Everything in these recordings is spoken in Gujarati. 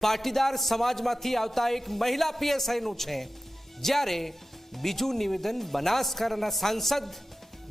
પાટીદાર સમાજમાંથી આવતા એક મહિલા પીએસઆઈનું છે. જ્યારે બીજું નિવેદન બનાસકાંઠાના સાંસદ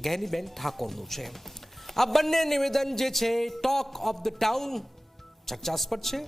ગેનીબેન ઠાકોરનું છે. આ બંને નિવેદન જે છે ટોક ઓફ ધ ટાઉન ચર્ચાસ્પદ છે.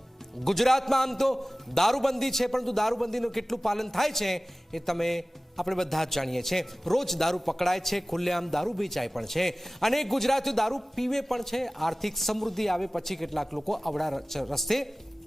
ગુજરાતમાં આમ તો દારૂબંધી છે, પરંતુ દારૂબંધીનું કેટલું પાલન થાય છે એ તમે આપણે બધા જ જાણીએ છીએ. રોજ દારૂ પકડાય છે, ખુલ્લેઆમ દારૂ વેચાય પણ છે. અને ગુજરાતીઓ દારૂ પીવે પણ છે. આર્થિક સમૃદ્ધિ આવે પછી કેટલાક લોકો અવળા રસ્તે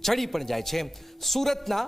ચડી પણ જાય છે. સુરતના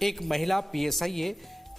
એક મહિલા પીએસઆઈએ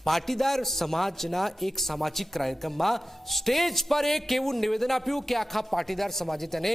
પાટીદાર સમાજના એક સામાજિક કાર્યક્રમમાં સ્ટેજ પર એક એવું નિવેદન આપ્યું કે આખા પાટીદાર સમાજે તેને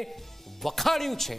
વખાણ્યું છે.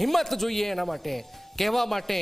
હિંમત જોઈએ એના માટે, કહેવા માટે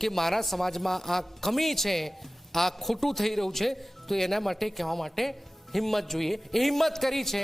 કે મારા સમાજમાં આ કમી છે, આ ખોટું થઈ રહ્યું છે, તો એના માટે કહેવા માટે હિંમત જોઈએ. એ હિંમત કરી છે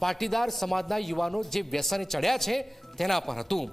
પાટીદાર સમાજના યુવાનો જે વ્યસને ચડ્યા છે તેના પર હતું.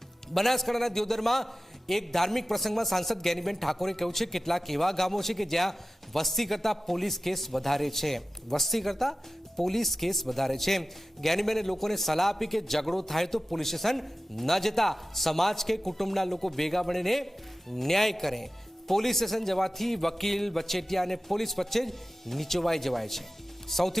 બનાસકાંઠાના દિયોદરમાં એક ધાર્મિક પ્રસંગમાં સાંસદ ગેનીબેન ઠાકોરે કહ્યું છે, કેટલાક એવા ગામો છે કે જ્યાં વસ્તી કરતાં પોલીસ કેસ વધારે છે. વસ્તી કરતાં પોલીસ કેસ વધારે છે. જ્ઞાનીબેને લોકોને સલાહ આપી કે ઝઘડો થાય તો પોલીસ સ્ટેશન ન જતા, સમાજ કે કુટુંબના લોકો ભેગા મળીને ન્યાય કરે. પોલીસ સ્ટેશન જવાથી વકીલ, વચેટિયા અને પોલીસ વચ્ચે જ નીચોવાઈ જવાય છે. સૌથી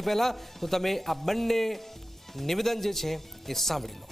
પહેલાં તો તમે આ બંને નિવેદન જે છે એ સાંભળી લો.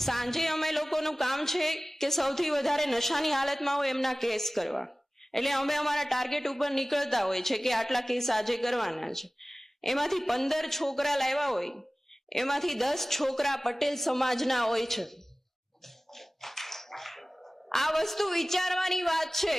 સાંજે અમે લોકોનું કામ છે કે સૌથી વધારે નશાની હાલતમાં હોય એમના કેસ કરવા. એટલે અમે અમારા ટાર્ગેટ ઉપર નીકળતા હોય છે કે આટલા કેસ આજે કરવાના છે. એમાંથી પંદર છોકરા લાવ્યા હોય, એમાંથી દસ છોકરા પટેલ સમાજના હોય છે. આ વસ્તુ વિચારવાની વાત છે.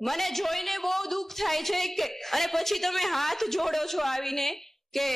મને જોઈને બહુ દુઃખ થાય છે કે, અને પછી તમે હાથ જોડો છો આવીને કે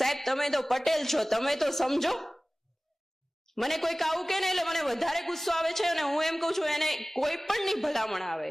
સાહેબ તમે તો પટેલ છો, તમે તો સમજો. મને કોઈક આવું કે ને એટલે મને વધારે ગુસ્સો આવે છે અને હું એમ કહું છું એને કોઈ પણ ની ભલામણ આવે.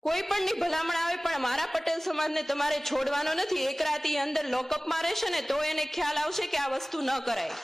કોઈ પણ ની ભલામણ આવે, પણ મારા પટેલ સમાજને તમારે છોડવાનો નથી. એક રાત અંદર લોકઅપમાં રહેશે ને તો એને ખ્યાલ આવશે કે આ વસ્તુ ન કરાય.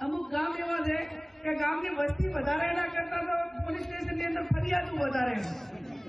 અમુક ગામ એવા છે કે ગામની વસ્તી વધારે એના કરતા તો પોલીસ સ્ટેશનની અંદર ફરિયાદો વધારે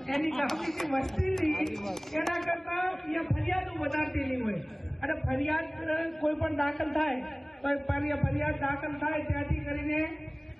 એની ગામની વસ્તી એના કરતા એ ફરિયાદો વધારતી હોય. અને ફરિયાદ કોઈ પણ દાખલ થાય, તો ફરિયાદ દાખલ થાય ત્યાંથી કરીને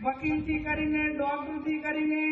વકીલથી કરીને ડોક્ટરથી કરીને,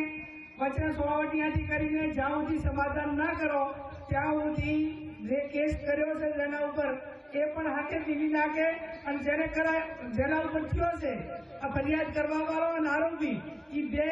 વચન સોવટિયાથી કરીને જ્યાં સુધી સમાધાન ના કરો, ત્યાં સુધી જે કેસ કર્યો છે જેના ઉપર એ પણ હાથે દીવી નાખે અને જેને કરાય, જેના ઉપર થયો છે, આ ફરિયાદ કરવા વાળો અને આરોપી એ બે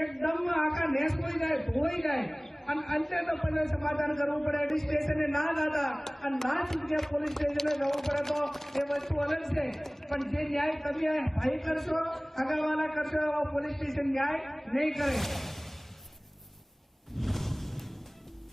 એકદમ આખા નેસ હોય જાય ધોઈ જાય. અને અંતે તો પહેલા સમાધાન કરવું પડે. એડી સ્ટેશને ના દાદા અને ના છૂટકે પોલીસ સ્ટેશને જવું પડે તો એ વસ્તુ અલગ છે. પણ જે ન્યાય તમે ભાઈ કરશો આગળવાળા કરશો, એવો પોલીસ સ્ટેશન ન્યાય નહીં કરે.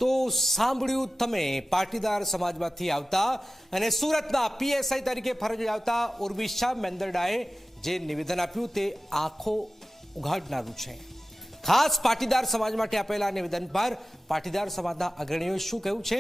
તો સાંભળ્યું તમે, પાટીદાર સમાજમાંથી આવતા અને સુરતના પીએસઆઈ તરીકે ફરજ આવતા ઉર્વિશા મેંદરડાએ જે નિવેદન આપ્યું તે આંખો ઉઘાડનારું છે. ખાસ પાટીદાર સમાજ માટે આપેલા નિવેદન પર પાટીદાર સમાજના અગ્રણીઓએ શું કહ્યું છે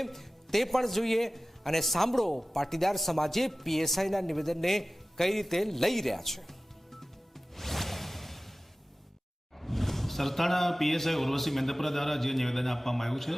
તે પણ જોઈએ અને સાંભળો પાટીદાર સમાજે પીએસઆઈના નિવેદનને કઈ રીતે લઈ રહ્યા છે. સરથાણા પીએસઆઈ ઉર્વશી મેંદપરા દ્વારા જે નિવેદન આપવામાં આવ્યું છે,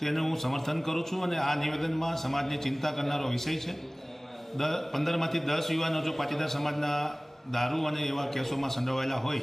તેનું હું સમર્થન કરું છું અને આ નિવેદનમાં સમાજની ચિંતા કરનારો વિષય છે. દ, પંદરમાંથી દસ યુવાનો જો પાટીદાર સમાજના દારૂ અને એવા કેસોમાં સંડોવાયેલા હોય,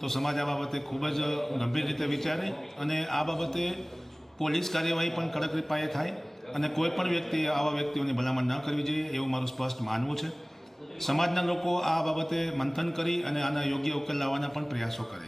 તો સમાજ આ બાબતે ખૂબ જ ગંભીર રીતે વિચારે અને આ બાબતે પોલીસ કાર્યવાહી પણ કડક પાયે થાય અને કોઈ પણ વ્યક્તિ આવા વ્યક્તિઓની ભલામણ ન કરવી જોઈએ એવું મારું સ્પષ્ટ માનવું છે. સમાજના લોકો આ બાબતે મંથન કરી અને આના યોગ્ય ઉકેલ લાવવાના પણ પ્રયાસો કરે.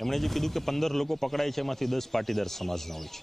એમણે જે કીધું કે પંદર લોકો પકડાય છે, એમાંથી દસ પાટીદાર સમાજના હોય છે.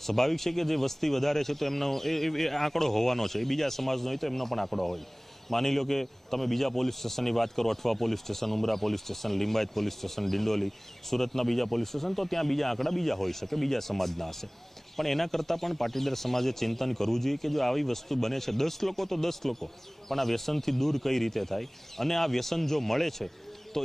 સ્વાભાવિક છે કે જે વસ્તી વધારે છે, તો એમનો એ આંકડો હોવાનો છે. એ બીજા સમાજનો હોય તો એમનો પણ આંકડો હોય. માની લો કે તમે બીજા પોલીસ સ્ટેશનની વાત કરો, Athwa police station, Umra police station, Limbayat police station, Dindoli, સુરતના બીજા પોલીસ સ્ટેશન, તો ત્યાં બીજા આંકડા બીજા હોઈ શકે, બીજા સમાજના હશે. પણ એના કરતાં પણ પાટીદાર સમાજે ચિંતન કરવું જોઈએ કે જો આવી વસ્તુ બને છે, દસ લોકો તો દસ લોકો, પણ આ વ્યસનથી દૂર કઈ રીતે થાય? અને આ વ્યસન જો મળે છે, તો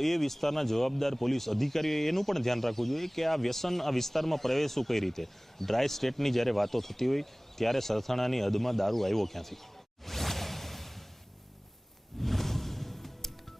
એ વિસ્તારના જવાબદાર પોલીસ અધિકારીઓએ એનું પણ ધ્યાન રાખવું જોઈએ કે આ વ્યસન આ વિસ્તારમાં પ્રવેશવું કઈ રીતે? ડ્રાય સ્ટેટની જ્યારે વાતો થતી હોય, ત્યારે સરથાણાની હદમાં દારૂ આવ્યો ક્યાંથી?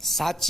સાચી